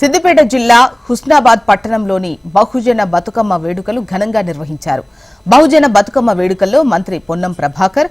సిద్దిపేట జిల్లా హుస్నాబాద్ పట్టణంలోని బహుజన బతుకమ్మ వేడుకలు ఘనంగా నిర్వహించారు. బహుజన బతుకమ్మ వేడుకల్లో మంత్రి పొన్నం ప్రభాకర్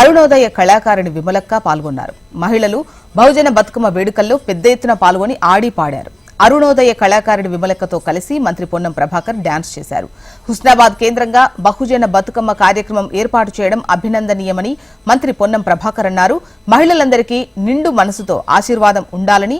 అరుణోదయ కళాకారిణి విమలక్క పాల్గొన్నారు. మహిళలు బహుజన బతుకమ్మ వేడుకల్లో పెద్ద ఎత్తున పాల్గొని ఆడి పాడారు. అరుణోదయ కళాకారుడి విమలక్కతో కలిసి మంత్రి పొన్నం ప్రభాకర్ డాన్స్ చేశారు. హుస్నాబాద్ కేంద్రంగా బహుజన బతుకమ్మ కార్యక్రమం ఏర్పాటు చేయడం అభినందనీయమని మంత్రి పొన్నం ప్రభాకర్ అన్నారు. మహిళలందరికీ నిండు మనసుతో ఆశీర్వాదం ఉండాలని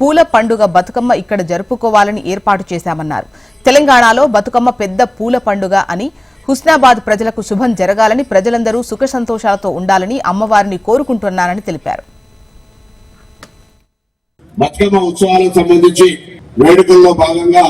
పూల పండుగ బతుకమ్మ ఇక్కడ జరుపుకోవాలని ఏర్పాటు చేశామన్నారు. తెలంగాణలో బతుకమ్మ పెద్ద పూల పండుగ అని హుస్నాబాద్ ప్రజలకు శుభం జరగాలని ప్రజలందరూ సుఖ సంతోషాలతో ఉండాలని అమ్మవారిని కోరుకుంటున్నానని తెలిపారు. బతుకమ్మ ఉత్సవాలకు సంబంధించి వేడుకల్లో భాగంగా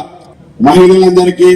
మహిళలందరికీ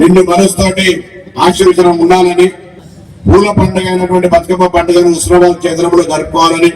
నిన్ను మనసుతోటి ఆశీర్వచనం ఉండాలని పూల పండుగ అయినటువంటి బతుకమ్మ పండుగను హుస్నాబాద్ కేంద్రంలో జరుపుకోవాలని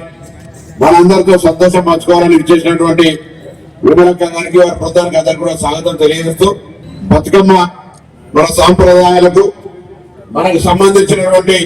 మనందరితో సంతోషం పంచుకోవాలని ఇచ్చేసినటువంటి విమలక్క గారికి వారి బృందానికి అందరికీ కూడా స్వాగతం తెలియజేస్తూ బతుకమ్మ మన సాంప్రదాయాలకు మనకు సంబంధించినటువంటి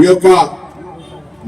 ఈ యొక్క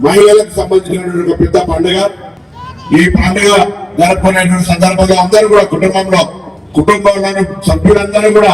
మహిళలకు సంబంధించినటువంటి పెద్ద పండుగ. ఈ పండుగ జరుపుకునేటువంటి సందర్భంలో అందరూ కూడా కుటుంబంలో కుటుంబంలోని సభ్యులందరూ కూడా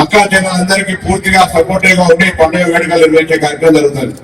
అక్కా చెల్లెలందరికీ పూర్తిగా సపోర్టివ్గా ఉండి పండుగ వేడుకలు నిర్వహించే కార్యక్రమం జరుగుతుంది.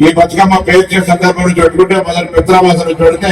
ఈ బతుకమ్మ పేర్చే సందర్భం నుంచి పెట్టుకుంటే మొదటి మిత్రమాసం నుంచి పెడితే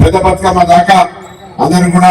పెద్ద బతుకమ్మ దాకా అందరూ కూడా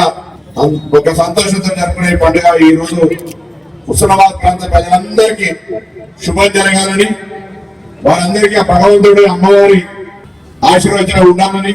ఒక సంతోషంతో జరుపుకునే పండుగ ఈ రోజు. హుస్నాబాద్ ప్రాంత ప్రజలందరికీ శుభం జరగాలని వారందరికీ ఆ భగవంతుడు అమ్మవారి ఆశీర్వచన ఉండాలని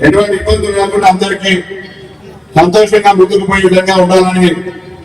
ఎటువంటి ఇబ్బందులు లేకుండా అందరికీ సంతోషంగా ముందుకు పోయే విధంగా ఉండాలని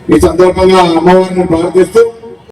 ఈ సందర్భంగా అమ్మవారిని ప్రార్థిస్తూ